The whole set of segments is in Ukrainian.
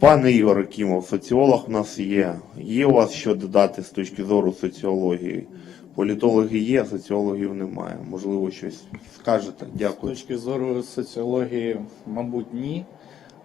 Пане Ігор Акімов, соціолог у нас є. Є у вас що додати з точки зору соціології? Політологи є, соціологів немає. Можливо, щось скажете. З Дякую. точки зору соціології, мабуть, ні.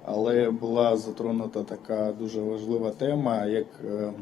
Але була затронута така дуже важлива тема, як е,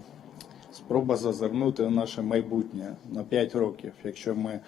спроба зазирнути в наше майбутнє на 5 років. Якщо ми е,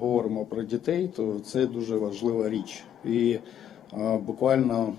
говоримо про дітей, то це дуже важлива річ. І е, буквально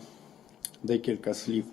декілька слів.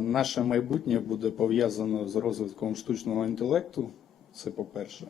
Наше майбутнє буде пов'язано з розвитком штучного інтелекту. Це по-перше.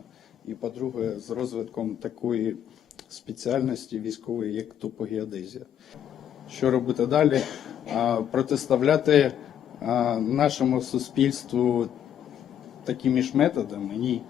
І по-друге, з розвитком такої спеціальності військової, як топогеодезія. Що робити далі? Протиставляти нашому суспільству такими ж методами, ні.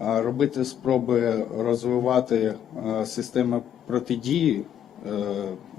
Робити спроби розвивати системи протидії, е,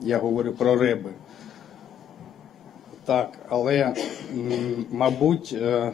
я говорю про реби. Так, але, мабуть, е,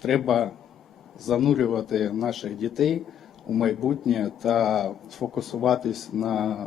треба занурювати наших дітей у майбутнє та фокусуватись на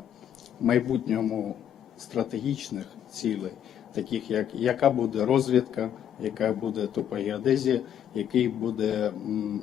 майбутньому стратегічних цілей, таких як яка буде розвідка, яка буде топогеодезія, який буде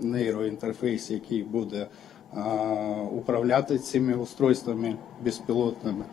нейроінтерфейс, який буде а, управляти цими устройствами безпілотними.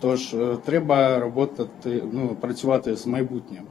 Тож е, треба роботати, ну, працювати з майбутнім.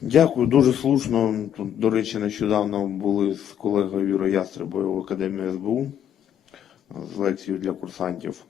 Дякую, дуже слушно. Тут, до речі, нещодавно були з колегою Юрою Ястребою в Академії СБУ з лекцією для курсантів.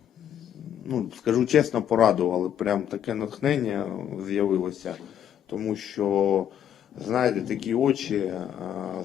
Ну, скажу чесно, порадували. Прям таке натхнення з'явилося. Тому що, знаєте, такі очі е,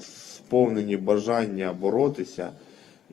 сповнені бажання боротися.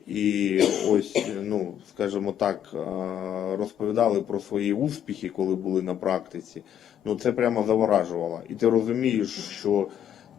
І ось, ну, скажімо так, е, розповідали про свої успіхи, коли були на практиці. Ну, це прямо заворажувало. І ти розумієш, що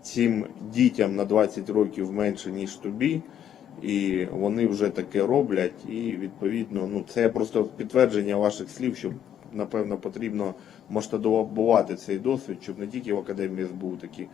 цим дітям на 20 років менше, ніж тобі, і вони вже таке роблять. І відповідно, ну це просто підтвердження ваших слів, що напевно потрібно масштабувати цей досвід, щоб не тільки в академії СБУ такі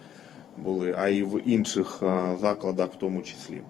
були, а й в інших е, закладах в тому числі.